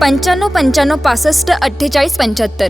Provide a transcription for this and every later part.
पंच्याण्णव पंच्याण्णव पासष्ट अठ्ठेचाळीस पंच्याहत्तर.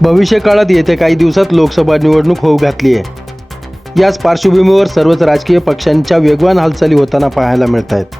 भविष्य काळात येत्या काही दिवसात लोकसभा निवडणूक होऊ घातली आहे. याच पार्श्वभूमीवर सर्वच राजकीय पक्षांच्या वेगवान हालचाली होताना पाहायला मिळत आहेत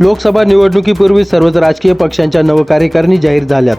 लोकसभा निवडणुकीपूर्वी सर्वच राजकीय पक्षांच्या नवकार्यकारिणी जाहीर झाल्यात.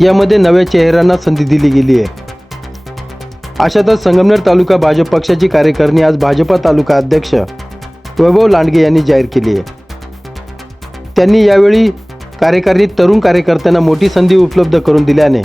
यामध्ये नव्या चेहऱ्यांना संधी दिली गेली आहे. अशातच संगमनेर तालुका भाजप पक्षाची कार्यकारिणी आज भाजपा तालुका अध्यक्ष वैभव लांडगे यांनी जाहीर केली आहे. त्यांनी यावेळी कार्यकारी तरुण कार्यकर्त्यांना मोठी संधी उपलब्ध करून दिल्याने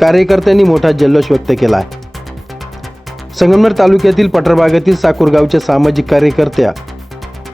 कार्यकर्त्यांनी मोठा जल्लोष व्यक्त केला आहे. संगमनेर तालुक्यातील पटरबागातील साकूरगावच्या सामाजिक कार्यकर्त्या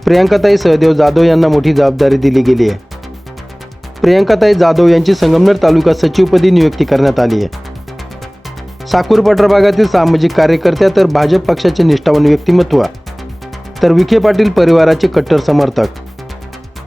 प्रियांकाताई सहदेव जाधव यांना मोठी जबाबदारी दिली गेली आहे. प्रियांकाताई जाधव यांची संगमनेर तालुका सचिवपदी नियुक्ती करण्यात आली आहे. साकूर पटरबागातील सामाजिक कार्यकर्त्या तर भाजप पक्षाचे निष्ठावान व्यक्तिमत्व तर विखे पाटील परिवाराचे कट्टर समर्थक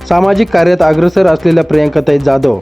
सामाजिक कार्यात अग्रसर असलेल्या प्रियांकाताई जाधव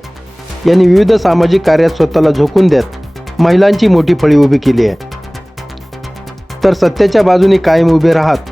यांनी विविध सामाजिक कार्यात स्वतःला झोकून देत महिलांची मोठी फळी उभी केली आहे. तर सत्याच्या बाजूने कायम उभे राहत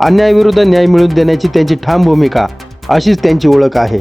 अन्यायाविरुद्ध न्याय मिळवून देण्याची त्यांची ठाम भूमिका अशीच त्यांची ओळख आहे.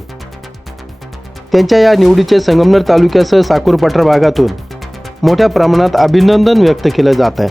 त्यांच्या या निवडीचे संगमनेर तालुक्यासह साकूरपठार भागातून मोठ्या प्रमाणात अभिनंदन व्यक्त केलं जात आहे.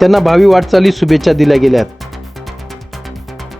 त्यांना भावी वाटचाली शुभेच्छा दिल्या गेल्यात.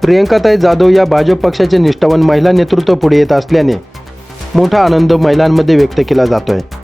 प्रियंकाताई जाधव या भाजप पक्षाचे निष्ठावान महिला नेतृत्व पुढे येत असल्याने मोठा आनंद महिलांमध्ये व्यक्त केला जातो आहे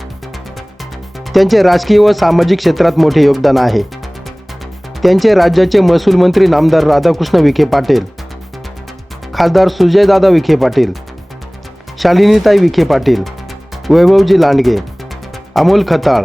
त्यांचे राजकीय व सामाजिक क्षेत्रात मोठे योगदान आहे. त्यांचे राज्याचे महसूल मंत्री नामदार राधाकृष्ण विखे पाटील खासदार सुजयदादा विखे पाटील शालिनीताई विखे पाटील वैभवजी लांडगे अमोल खताळ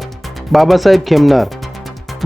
बाबासाहेब खेमनार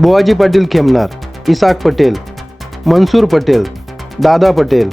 बुवाजी पाटील खेमनार इसाक पटेल मनसूर पटेल दादा पटेल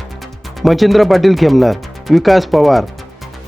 मच्छिंद्र पाटील खेमणार विकास पवार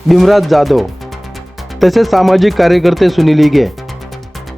भीमराज जाधव तसेच सामाजिक कार्यकर्ते सुनील इगे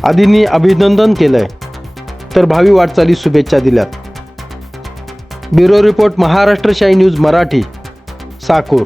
आदींनी अभिनंदन केलंय. तर भावी वाटचाली शुभेच्छा दिल्यात. ब्युरो रिपोर्ट महाराष्ट्र शाही न्यूज मराठी साकूर.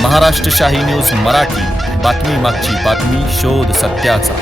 महाराष्ट्र शाही न्यूज मराठी बातमी मागची बातमी शोध सत्याचा.